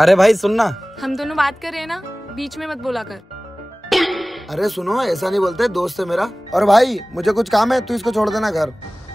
अरे भाई सुनना हम दोनों बात कर रहे हैं ना बीच में मत बोला कर। अरे सुनो ऐसा नहीं बोलते दोस्त है मेरा। और भाई मुझे कुछ काम है तू इसको छोड़ देना घर।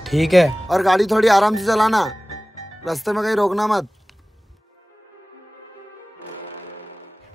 ठीक है। और गाड़ी थोड़ी आराम से चलाना। रास्ते में कहीं रोकना मत।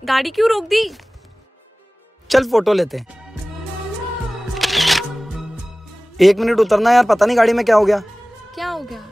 गाड़ी क्यों रोक दी? चल फ़ोटो लेते हैं। एक मिनट उतरना यार पता नहीं गाड़ी में क्या हो गया। क्या हो गया?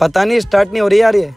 पता नहीं स्टार्ट नहीं हो रही यार ये।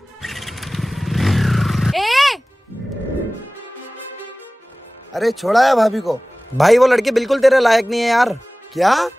अरे छोड़ा है भाभी को। भाई वो लड़की बिल्कुल तेरे लायक नहीं है यार। क्या?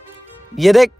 ये देख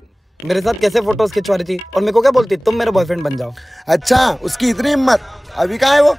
मेरे साथ कैसे फ़ोटोज़ खिंचवा रही थी और मेरे को क्या बोलती तुम मेरा बॉयफ्रेंड बन जाओ। अच्छा उसकी इतनी हिम्मत। अभी कहाँ है वो?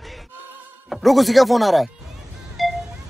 रुक उसी का फ़ोन आ रहा है।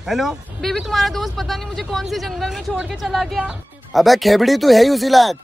हेलो बेबी तुम्हारा दोस्त पता नहीं मुझे कौन से जंगल में छोड़ के चला गया। अबे खेबड़ी तू है ही उसी लायक।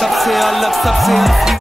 सबसे अलग सबसे